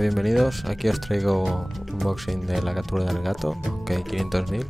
bienvenidos. Aquí os traigo un unboxing de la captura del gato, aunque hay 500.000.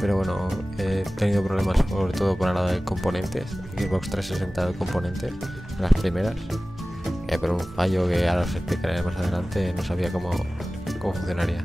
Pero bueno, he tenido problemas sobre todo por la de componentes, Xbox 360 de componentes, las primeras. Eh, por un fallo que ahora os explicaré más adelante, no sabía cómo, cómo funcionaría.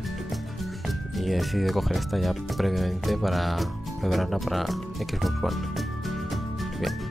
Y he decidido coger esta ya previamente para prepararla para Xbox One. Bien.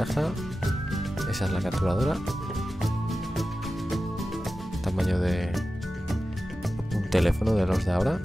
Esa es la capturadora. Tamaño de un teléfono de los de ahora.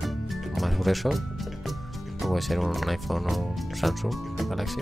Más grueso. Puede ser un iPhone o un Samsung Galaxy.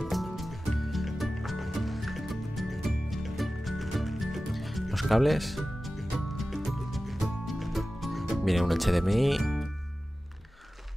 Los cables. Viene un HDMI.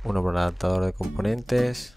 Uno por adaptador de componentes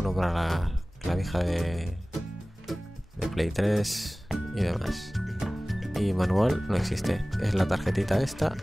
uno para la clavija de, Play 3 y demás. Y manual no existe, es la tarjetita esta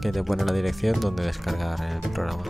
que te pone la dirección donde descargar el programa.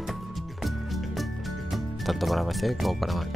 Tanto para PC como para Mac.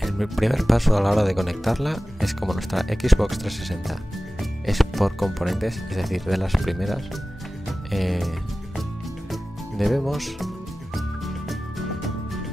El primer paso a la hora de conectarla es como nuestra Xbox 360. Es por componentes, es decir, de las primeras. Eh, debemos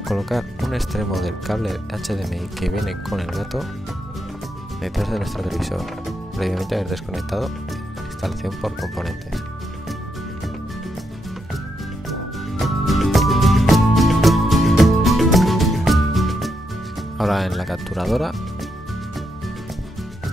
colocar un extremo del cable HDMI que viene con el gato detrás de nuestro televisor, previamente haber desconectado la instalación por componentes. Ahora en la capturadora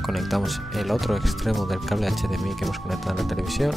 conectamos el otro extremo del cable HDMI que hemos conectado en la televisión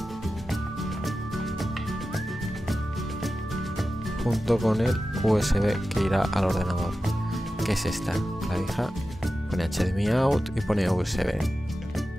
junto con el USB que irá al ordenador que es esta la hija pone HDMI out y pone USB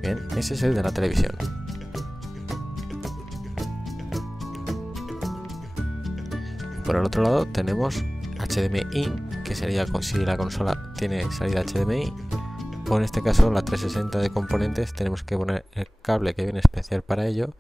bien ese es el de la televisión. Por el otro lado tenemos HDMI que sería si la consola tiene salida HDMI o en este caso la 360 de componentes tenemos que poner el cable que viene especial para ello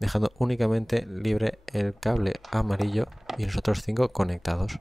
dejando únicamente libre el cable amarillo y los otros cinco conectados.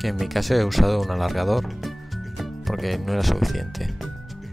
Que en mi caso he usado un alargador porque no era suficiente.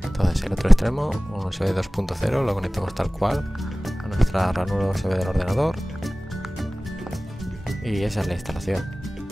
Entonces el otro extremo, un USB 2.0, lo conectamos tal cual a nuestra ranura USB del ordenador. Y esa es la instalación.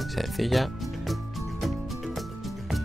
Sencilla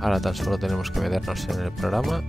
Ahora tan solo tenemos que meternos en el programa.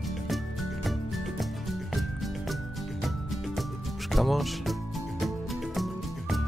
Buscamos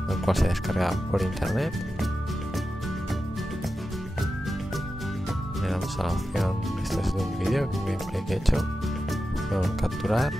el cual se descarga por internet. Le damos a la opción, esto es de un vídeo, que he hecho, opción capturar.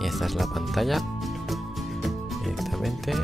Y esta es la pantalla directamente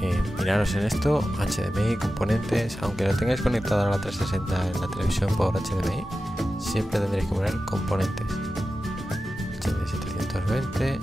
eh, miraros en esto, HDMI, componentes, aunque lo tengáis conectado a la 360 en la televisión por HDMI, siempre tendréis que poner componentes. HD 720,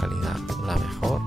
calidad la mejor,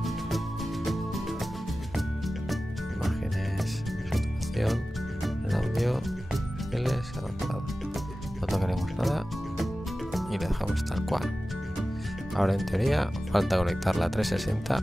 imágenes, resolución, el audio, perfiles, avanzado. No tocaremos nada y lo dejamos tal cual. Ahora en teoría falta conectar la 360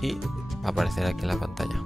y aparecerá aquí en la pantalla.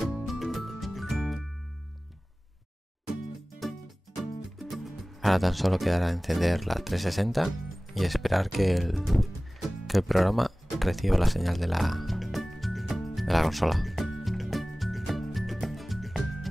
Ahora tan solo quedará encender la 360 y esperar que el, que el programa reciba la señal de la, de la consola.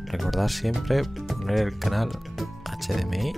Recordad siempre poner el canal HDMI,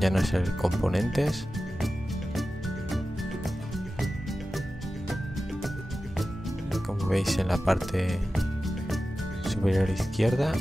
ya no es el componentes, veis en la parte superior izquierda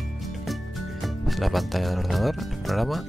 es la pantalla del ordenador, el programa.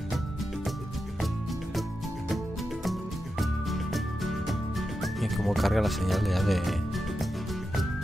Y cómo carga la señal ya de,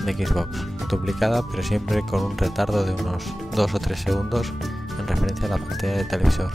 de Xbox. Duplicada, pero siempre con un retardo de unos 2 o 3 segundos en referencia a la pantalla de televisor.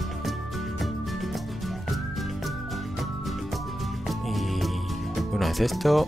Y una vez esto,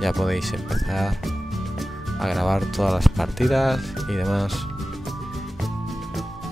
ya podéis empezar a grabar todas las partidas y demás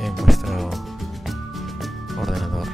en vuestro ordenador.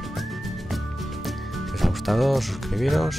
Si os ha gustado, suscribiros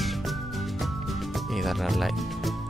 y darle al like.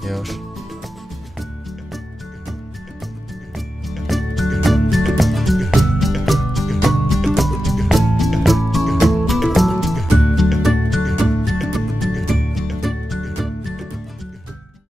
Adiós.